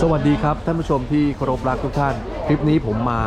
สวัสดีครับ ท่านผู้ชมที่เคารพรักทุกท่าน คลิปนี้ผมมา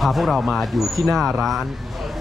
พาพวกเรามาอยู่ที่หน้าร้าน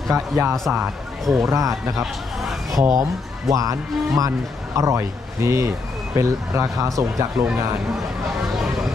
กะยาศาสตร์โคราชนะครับ หอม หวานมันอร่อย นี่เป็นราคาส่งจากโรงงาน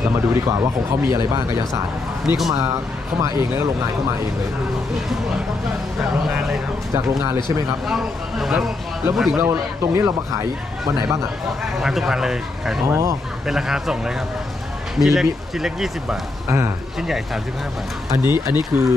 เรามาดูดีกว่าว่าของเขามีอะไรบ้างกายาศาสตร์ นี่เขามาเขามาเองเลยนะโรงงานเขามาเองเลย จากโรงงานเลยครับจากโรงงานเลยใช่ไหมครับ แล้วแล้วพูดถึงเราตรงนี้เรามาขายวันไหนบ้างอะ มาทุกวันเลยขายทุกวันอ๋อเป็นราคาส่งเลยครับมีชิ้นเล็กมี ชิ้นเล็ก 20 บาท อ่า ชิ้นใหญ่ 35 บาท อันนี้อันนี้คือ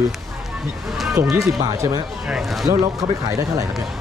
ส่ง 20 บาทใช่ไหมใช่ครับ แล้วแล้วเขาไปขายได้เท่าไหร่ครับเนี่ย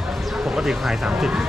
ปกติขาย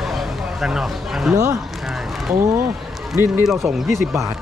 30ด้านนอกข้างนอกเหรอ ใช่ โอ้นี่นี่เราส่ง 20 บาท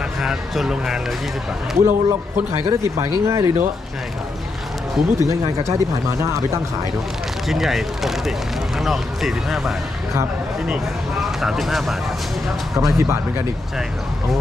ราคาชนโรงงานเลย 20 บาท อุ้ยเราเราคนขายก็ได้10บาทง่ายๆเลยเนอะใช่ครับ ผมพูดถึงงานกาชาติที่ผ่านมาหน้าเอาไปตั้งขายเนอะชิ้นใหญ่ปกติข้างนอก 45 บาท ครับที่นี่ 35 บาทครับกำไร10บาทเหมือนกันอีก ใช่ครับโอ้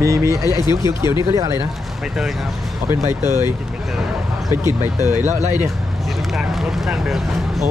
มีมีไอ้ไอ้สีเขียวเขียวๆนี่เขาเรียกอะไรนะใบเตยครับอ๋อเป็นใบเตยกลิ่นใบเตยเป็นกลิ่นใบเตยแล้วแล้วไอ้เนี่ย สีน้ำตาลรสดั้งเดิม โอ้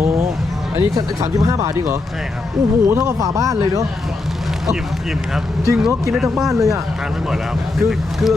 อันนี้สามสิบห้าบาทจริงเหรอ ใช่ครับ โอ้โห เท่ากับฝาบ้านเลยเนอะ อิ่มอิ่มครับจริงเนอะกินได้ทั้งบ้านเลยอะทานไม่หมดแล้ว คือคือ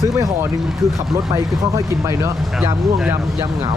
ซื้อไปห่อหนึ่งคือขับรถไปคือค่อยๆกินไปเนอะครับยามง่วงใช่ครับยามยามเหงา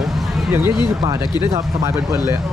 อย่างเงี้ยยี่สิบบาทอะกินได้สบายเพลินๆเลยอะ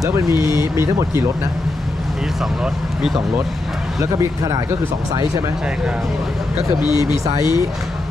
แล้วมันมีมีทั้งหมดกี่รสนะ มีสองรสมีสองรสแล้วก็มีขนาดก็คือสองไซส์ใช่ไหม ใช่ครับ ก็คือมีมีไซส์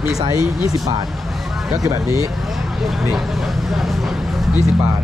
มีไซส์20 บาท ก็คือแบบนี้นี่20 บาท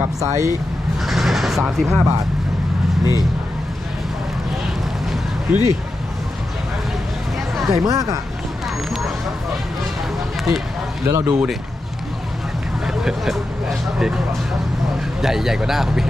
กับไซส์ 35 บาท นี่ ดูดิ ใหญ่มากอะ นี่ เดี๋ยวเราดูนี่นี่ใหญ่ใหญ่กว่าหน้าของพี่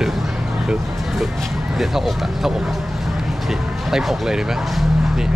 ดูดูดูเดี๋ยวเท่าอกอะ เท่าอกอะนี่เต็มอกเลยเห็นไหมนี่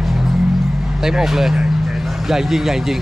เต็มอกเลย ใหญ่ใหญ่มากใหญ่จริงใหญ่จริง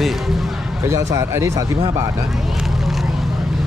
นี่กระยาศาสตร์อันนี้ 35 บาทนะ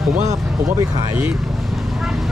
ผมว่าผมว่าไปขาย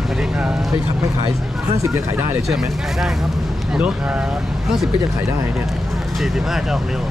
สวัสดีครับไปขายไปขาย 50 ยังขายได้เลยเชื่อไหม ขายได้ครับเนอะ ครับ50 ก็ยังขายได้เนี่ย45จะออกเร็ว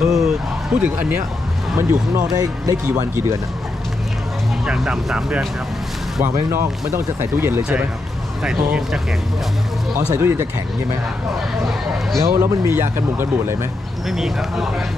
เออ พูดถึงอันเนี้ยมันอยู่ข้างนอกได้ได้กี่วันกี่เดือนอะอย่างต่ำสามเดือนครับวางไว้ข้างนอกไม่ต้องจะใส่ตู้เย็นเลยใช่ไหม ครับใส่ตู้เย็นจะแข็งจะออกอ๋อใส่ตู้เย็นจะแข็งใช่ไหม แล้วแล้วมันมียากันหมุนกันบูดอะไรไหม ไม่มีครับ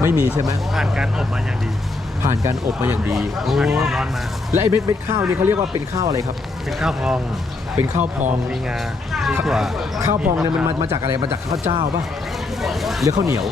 ไม่มีใช่ไหมผ่านการอบมาอย่างดี ผ่านการอบมาอย่างดีโอ้ผ่านความร้อนมา และไอ้เม็ดเม็ดข้าวนี่เขาเรียกว่าเป็นข้าวอะไรครับ เป็นข้าวพองเป็นข้าวพองมีงามีถั่วข้าวพองเนี่ยมันมามาจากอะไรมาจากข้าวเจ้าป่ะหรือข้าวเหนียว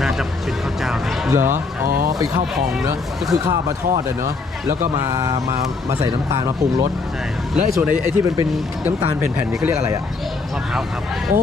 น่าจะเป็นข้าวเจ้านะเหรอ อ๋อ เป็นข้าวพองเนอะก็คือข้าวมาทอดอะเนอะแล้วก็มา มา มาใส่น้ำตาลมาปรุงรส ใช่ครับแล้วไอ้ส่วนไอ้ไอ้ที่มันเป็นน้ำตาลแผ่นๆนี่เขาเรียกอะไรอะมะพร้าวครับ โอ้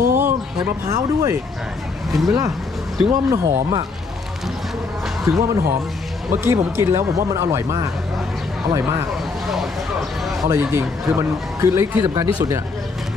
ใส่มะพร้าวด้วย ใช่ เห็นไหมล่ะ ถึงว่ามันหอมอะ ถึงว่ามันหอม เมื่อกี้ผมกินแล้วผมว่ามันอร่อยมาก อร่อยมาก อร่อยจริงๆ คือมันคือและที่สำคัญที่สุดเนี่ย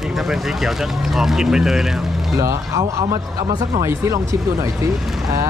ยิ่งถ้าเป็นสีเขียวจะหอมกลิ่นใบเตยเลยครับ เหรอ เอาเอามาเอามาสักหน่อยสิลองชิมดูหน่อยสิอ่า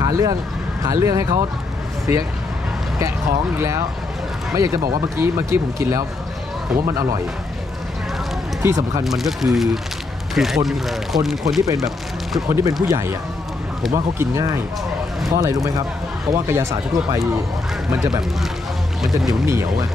หาเรื่องหาเรื่องให้เขาเสียแกะของอีกแล้ว ไม่อยากจะบอกว่าเมื่อกี้เมื่อกี้ผมกินแล้ว ผมว่ามันอร่อย ที่สำคัญมันก็คือคือคนแกะให้ชิมเลย คนคนที่เป็นแบบคือคนที่เป็นผู้ใหญ่อะ ผมว่าเขากินง่าย เพราะอะไรรู้ไหมครับ เพราะว่ากายศาสตร์ทั่วไปมันจะแบบมันจะเหนียวเหนียวๆอะ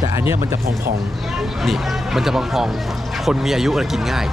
แต่อันเนี้ยมันจะพองๆ นี่ มันจะพองๆ คนมีอายุอะกินง่าย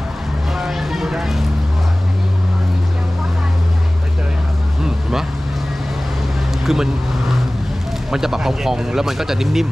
เตยครับอืมเห็นไหมคือมันมันจะแบบพองๆ แล้วมันก็จะนิ่ม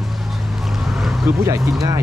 ๆ คือผู้ใหญ่กินง่าย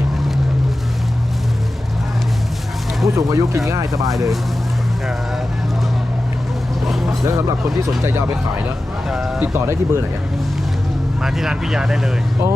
ผู้สูงอายุกินง่ายสบายเลย แล้วสำหรับคนที่สนใจจะเอาไปขายนะครับติดต่อได้ที่เบอร์ไหนอะมาที่ร้านพิยาได้เลย อ๋อ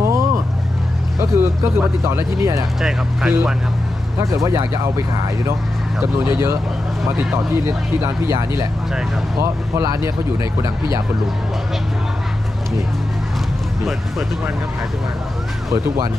ก็คือก็คือมาติดต่อได้ที่เนี่ยเนี่ย ใช่ครับขายทุกวันครับ ถ้าเกิดว่าอยากจะเอาไปขายเนาะครับ จำนวนเยอะๆ มาติดต่อที่ที่ร้านพี่ยานี่แหละ ใช่ครับ เพราะเพราะร้านเนี้ยเขาอยู่ในโกดังพี่ยาคนลุงนี่เปิดเปิดทุกวันครับขายทุกวันเปิดทุกวัน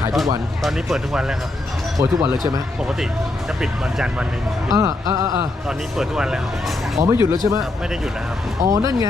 ขายทุกวัน ตอนนี้เปิดทุกวันแล้วครับเปิดทุกวันเลยใช่ไหมปกติจะปิดวันจันทร์วันหนึ่งอ่าอ่าอ่าอ่าตอนนี้เปิดทุกวันแล้วครับอ๋อไม่หยุดแล้วใช่ไหมไม่ได้หยุดนะครับอ๋อนั่นไง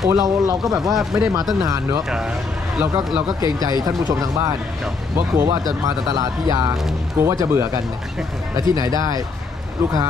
โอ้เราเราก็แบบว่าไม่ได้มาตั้งนานเนอะครับ เราก็เราก็เกรงใจท่านผู้ชมทางบ้านครับ ว่ากลัวว่าจะมาแต่ตลาดพี่ยากลัวว่าจะเบื่อกัน และที่ไหนได้ลูกค้า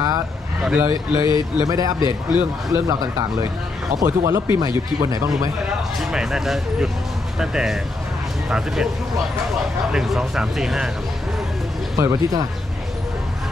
เลยเลยเลยไม่ได้อัปเดตเรื่องเรื่องราวต่างๆ เลยอ๋อเปิดทุกวันแล้วปีใหม่หยุดวันไหนบ้างรู้ไหมที่ใหม่น่าจะหยุดตั้งแต่สามสิบเอ็ดหนึ่งสองสามสี่ห้าครับ เปิดวันที่เท่าไหร่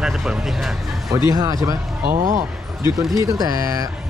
น่าจะเปิดวันที่ห้าวันที่ 5 ใช่ไหมอ๋อ หยุดวันที่ตั้งแต่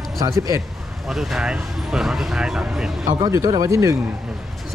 31 วันสุดท้าย เปิดวันสุดท้ายสามสิบเอ็ดเอาก็หยุดตั้งแต่วันที่ 1 หนึ่ง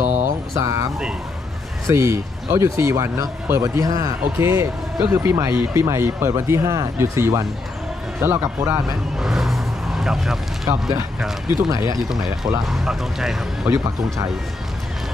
2 3 สี่4 เอาหยุด 4 วันเนาะ เปิดวันที่ 5 โอเค ก็คือปีใหม่ ปีใหม่เปิดวันที่ 5 หยุด 4 วัน แล้วเรากลับโคราชไหมกลับครับ กลับเด้อครับ อยู่ตรงไหนอะอยู่ตรงไหนอะโคราช ปักธงชัยครับ เขาอยู่ปักธงชัย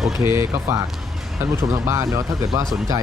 โอเคก็ฝากท่านผู้ชมทางบ้านเนาะถ้าเกิดว่าสนใจ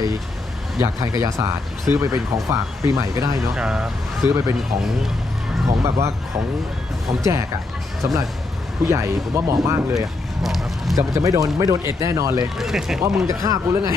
อยากทานกายาศาสตร์ ซื้อไปเป็นของฝากปีใหม่ก็ได้เนาะครับซื้อไปเป็นของของแบบว่าของของแจกอะ่ะสำหรับผู้ใหญ่ผมว่าเหมาะมากเลยอะบอกครับจะจะไม่โดนไม่โดนเอ็ดแน่นอนเลย ว่ามึงจะฆ่ากูหรือไง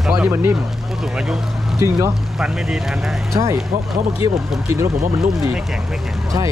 เพราะอันนี้มันนิ่มผู้สูงอายุจริงเนาะฟันไม่ดีทานได้ ใช่เพราะเพราะเมื่อกี้ผมผมกินแล้วผมว่ามันนุ่มดี ไม่แข็งไม่แข็งใช่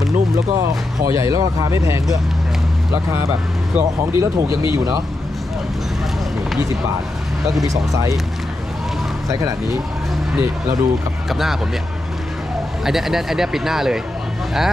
มันนุ่มแล้วก็ห่อใหญ่แล้วราคาไม่แพงด้วยครับราคาแบบของดีแล้วถูกยังมีอยู่เนาะนี่20 บาท ก็คือมี 2 ไซส์ ไซส์ขนาดนี้ นี่เราดูกับกับหน้าผมเนี่ยอันเนี้ยอันเนี้ยอันเนี้ยปิดหน้าเลยอ่า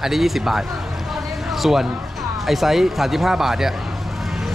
อันนี้ 20 บาท ส่วนไอไซส์35 บาทเนี่ย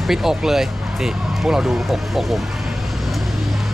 ปิดอกเลยนี่พวกเราดูอกอกผม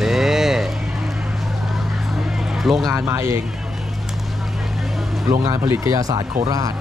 นี่โรงงานมาเอง โรงงานผลิตกายาศาสตร์โคราช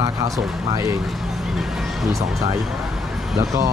ราคาส่งมาเอง มีสองไซส์ แล้วก็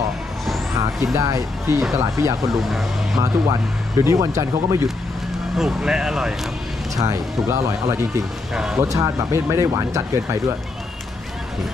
หากินได้ที่ตลาดพิยาคนลุมมาทุกวัน เดี๋ยวนี้วันจันทร์เขาก็ไม่หยุดถูกและอร่อยครับ ใช่ถูกแล้วอร่อย อร่อยจริงครับ ๆ รสชาติแบบไม่ไม่ได้หวานจัดเกินไปด้วยนี่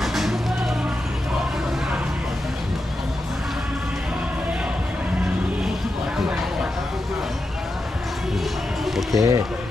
โอเค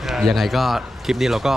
ครับ ยังไงก็คลิปนี้เราก็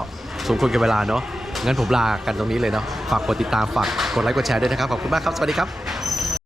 สมควรกับเวลาเนาะงั้นผมลากันตรงนี้เลยเนาะฝากกดติดตามฝากกดไลค์กดแชร์ด้วยนะครับ ขอบคุณมากครับ สวัสดีครับ